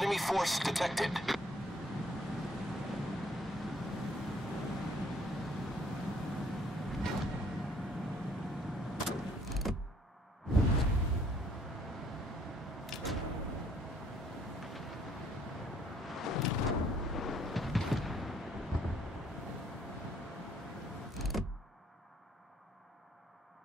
Enemy force detected.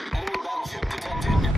Enemy detected.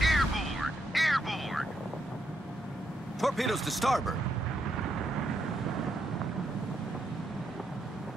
Airborne! Airborne! Torpedoes to starboard.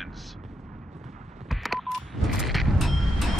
Instructions!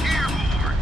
Airborne!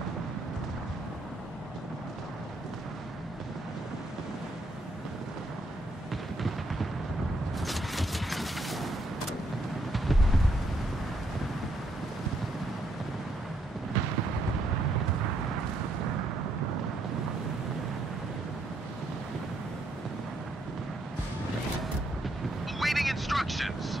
Awaiting instructions!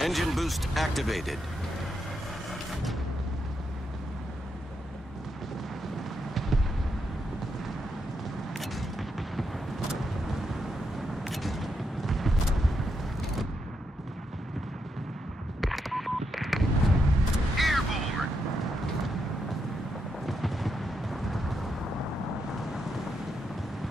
Engine boost activated.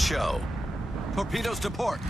Show. Torpedoes to port.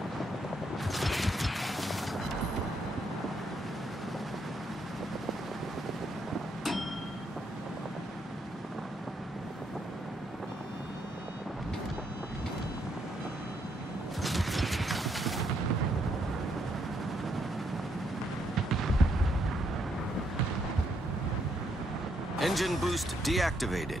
Engine boost deactivated.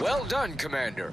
Well done, Commander.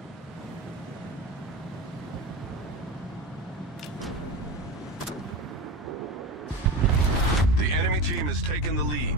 The enemy team has taken the lead.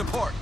To port.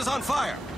Is on fire.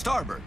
Starboard.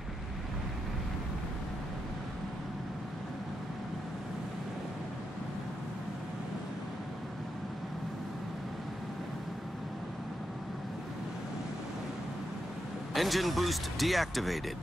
Engine boost deactivated.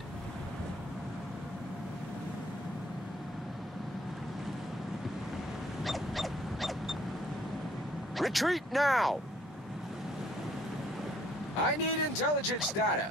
Retreat now! I need intelligence data.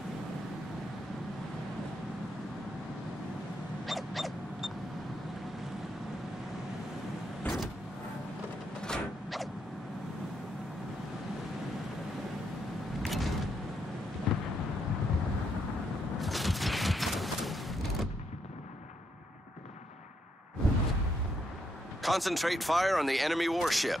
Concentrate fire on the enemy warship.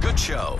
Good show.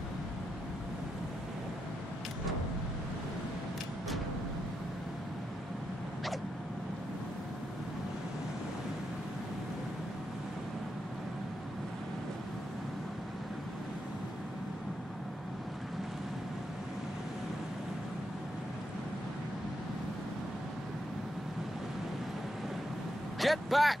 Get back!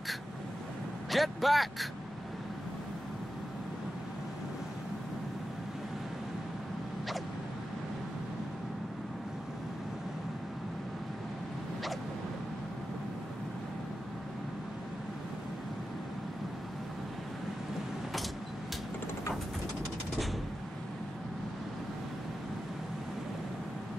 Get back!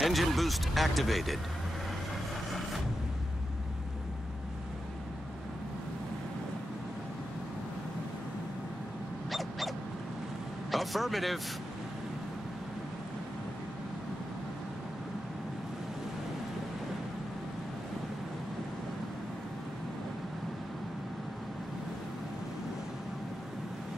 Engine boost activated. Affirmative.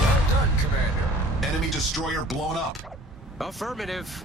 Well done, Commander. Enemy destroyer blown up. Affirmative.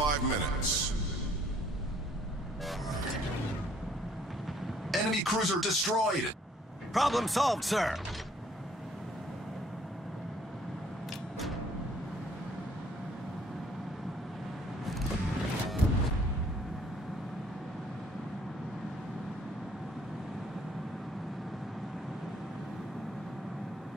five minutes. Enemy cruiser destroyed. Problem solved, sir.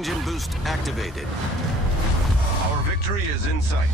Engine boost activated. Our victory is in sight.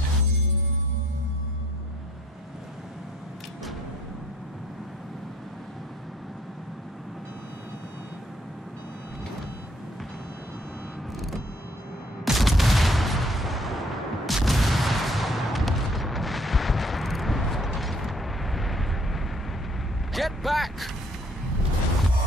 Get back!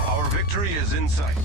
Our victory is in sight.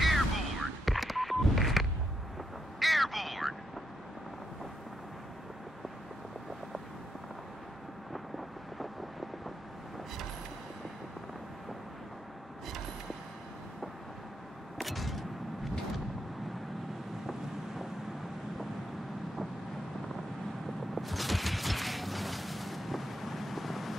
Airborne! Airborne!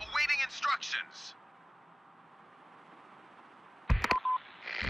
Awaiting instructions.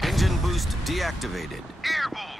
Engine boost deactivated. Airborne!